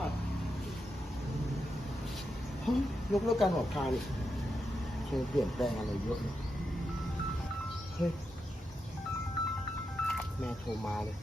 าติเฮ้ยยกเลิกการหอบคานคงเปลี่ยนแปลงอะไรเยอะเลยเฮ้ยแม่โทรมาเลย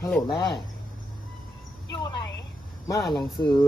ฮัลโหลแม่ อยู่ไหน มาอ่านหนังสือ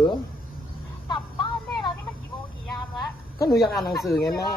กลับบ้านแม่แล้วนี่มันกี่โมงกี่ยามแล้วก็หนูอยากอ่านหนังสือไงแม่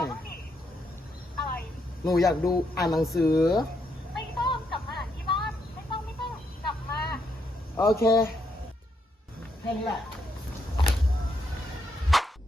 อะไร หนูอยากดูอ่านหนังสือ ไม่ต้องกลับมาอ่านที่บ้าน ไม่ต้องไม่ต้องกลับมา โอเค แค่นี้แหละ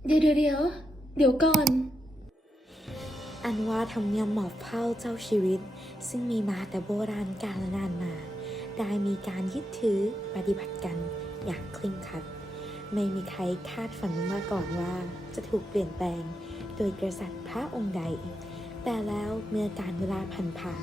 เดี๋ยวเดี๋ยวเดี๋ยวเดี๋ยวก่อน อันว่าธรรมเนียมหมอบเผ้าเจ้าชีวิต ซึ่งมีมาแต่โบราณกาลนานมา ได้มีการยึดถือปฏิบัติกันอย่างเคร่งครัด ไม่มีใครคาดฝันมาก่อนว่าจะถูกเปลี่ยนแปลง โดยกษัตริย์พระองค์ใด แต่แล้วเมื่อการเวลาผ่านผ่าน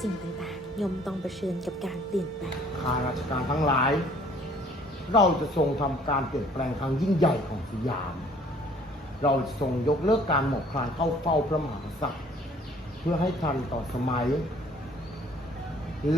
สิ่งต่างๆย่อมต้องเผชิญกับการเปลี่ยนแปลงข้าราชการทั้งหลาย เราจะทรงทำการเปลี่ยนแปลงครั้งยิ่งใหญ่ของสยาม เราจะทรงยกเลิกการหมอบคลานเข้าเฝ้าพระมหากษัตริย์เพื่อให้ทันต่อสมัย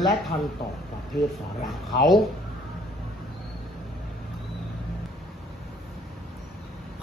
และทันต่อประเทศสาราเขา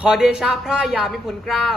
ขอเดชะพระยามิพลเกล้า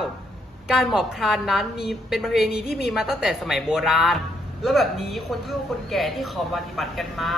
การหมอบคลานนั้นมีเป็นประเพณีที่มีมาตั้งแต่สมัยโบราณ แล้วแบบนี้คนเฒ่าคนแก่ที่เขาปฏิบัติกันมา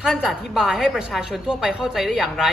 ท่านจะอธิบายให้ประชาชนทั่วไปเข้าใจได้อย่างไร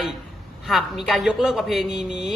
หากมีการยกเลิกประเพณีนี้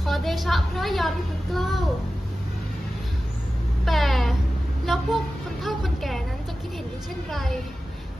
ขอเดชะพระยามิพลเกล้า แต่แล้วพวกคนเฒ่าคนแก่นั้นจะคิดเห็นเป็นเช่นไร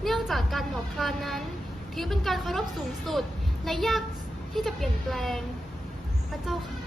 เนื่องจากการหมอบคลานนั้น ถือเป็นการเคารพสูงสุดและยากที่จะเปลี่ยนแปลง พระเจ้าค่ะ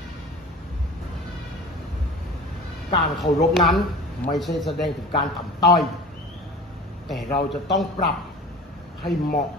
การเคารพนั้นไม่ใช่แสดงถึงการต่ำต้อย แต่เราจะต้องปรับให้เหมาะ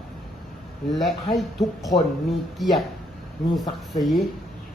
และให้ทุกคนมีเกียรติ มีศักดิ์ศรี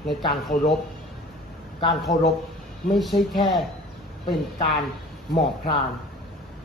ในการเคารพ การเคารพไม่ใช่แค่เป็นการหมอบคลาน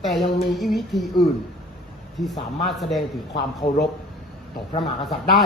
แต่ยังมีวิธีอื่นที่สามารถแสดงถึงความเคารพต่อพระมหากษัตริย์ได้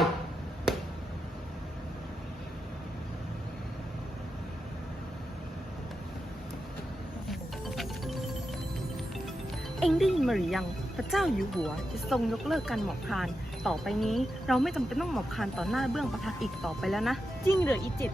เอ็งได้ยินมาหรือยัง พระเจ้าอยู่หัวจะทรงยกเลิกการหมอบคลาน ต่อไปนี้เราไม่จำเป็นต้องหมอบคลานต่อหน้าเบื้องประทับอีกต่อไปแล้วนะ จริงหรืออีจิต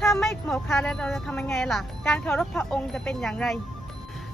ถ้าไม่หมอบคลานแล้วเราจะทำยังไงล่ะ การเคารพพระองค์จะเป็นอย่างไร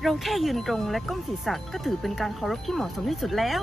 เราแค่ยืนตรงและก้มศีรษะก็ถือเป็นการเคารพที่เหมาะสมที่สุดแล้ว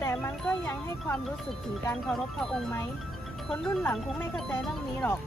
แต่มันก็ยังให้ความรู้สึกถึงการเคารพพระองค์ไหม คนรุ่นหลังคงไม่เข้าใจเรื่องนี้หรอก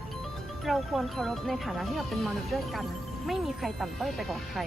เราควรเคารพในฐานะที่เราเป็นมนุษย์ด้วยกัน ไม่มีใครต่ำต้อยไปกว่าใคร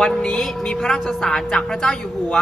วันนี้มีพระราชสารจากพระเจ้าอยู่หัว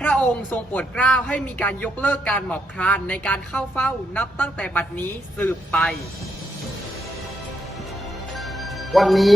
พระองค์ทรงโปรดเกล้าให้มีการยกเลิกการหมอบคลานในการเข้าเฝ้านับตั้งแต่บัดนี้สืบไป วันนี้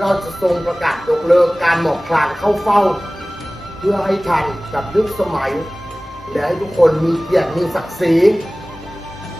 เราจะทรงประกาศยกเลิกการหมอบคลานเข้าเฝ้า เพื่อให้ทันกับยุคสมัย และให้ทุกคนมีเกียรติมีศักดิ์ศรี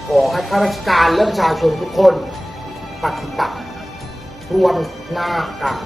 ขอให้ข้าราชการและประชาชนทุกคนปฏิบัติทวนหน้ากัน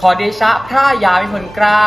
ขอเดชะพระยามิพลเกล้า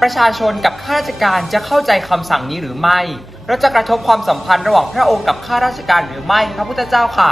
ประชาชนกับข้าราชการจะเข้าใจคำสั่งนี้หรือไม่ เราจะกระทบความสัมพันธ์ระหว่างพระองค์กับข้าราชการหรือไม่พระพุทธเจ้าค่ะ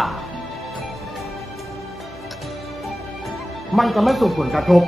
มันจะไม่ส่งผลกระทบ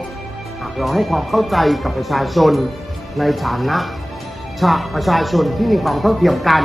หากเราให้ความเข้าใจกับประชาชนในฐานะชาประชาชนที่มีความเท่าเทียมกัน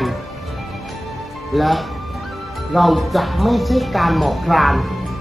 และเราจะไม่ใช่การหมอบคลาน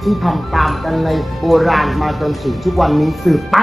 ที่ทำตามกันในโบราณมาจนถึงทุกวันนี้สืบไป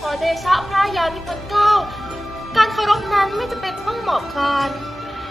ขอเดชะพระยามิพลเก้า การเคารพนั้นไม่จำเป็นต้องหมอบคลาน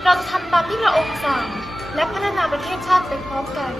เราจะทำตามที่พระองค์สั่ง และพัฒนาประเทศชาติไปพร้อมกัน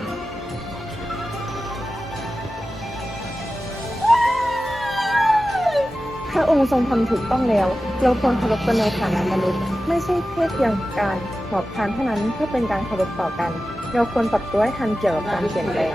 พระองค์ทรงทำถูกต้องแล้ว เราควรเคารพกันในฐานะมนุษย์ ไม่ใช่แค่เพียงการหมอบคลานเท่านั้นเพื่อเป็นการเคารพต่อกัน เราควรปรับตัวให้ทันเกี่ยวกับการเปลี่ยนแปลง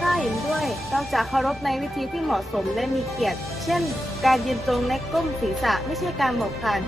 ถ้าเห็นด้วย เราจะเคารพในวิธีที่เหมาะสมและมีเกียรติ เช่น การยืนตรงและก้มศีรษะไม่ใช่การหมอบคลาน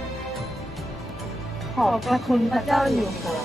ขอบพระคุณพระเจ้าอยู่หัว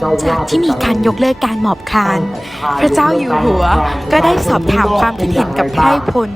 หลังจากที่มีการยกเลิกการหมอบคลาน พระเจ้าอยู่หัวก็ได้สอบถามความคิดเห็นกับไพร่พล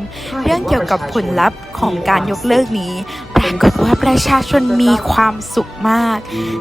เรื่องเกี่ยวกับผลลัพธ์ของการยกเลิกนี้ปรากฏว่าประชาชนมีความสุขมาก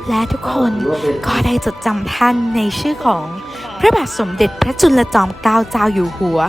และทุกคนก็ได้จดจำท่านในชื่อของพระบาทสมเด็จพระจุลจอมเกล้าเจ้าอยู่หัว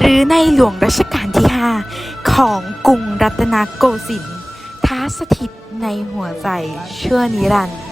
หรือในหลวงรัชกาลที่ 5 ของกรุงรัตนโกสินทร์ท้าสถิตในหัวใจชั่วนิรันดร์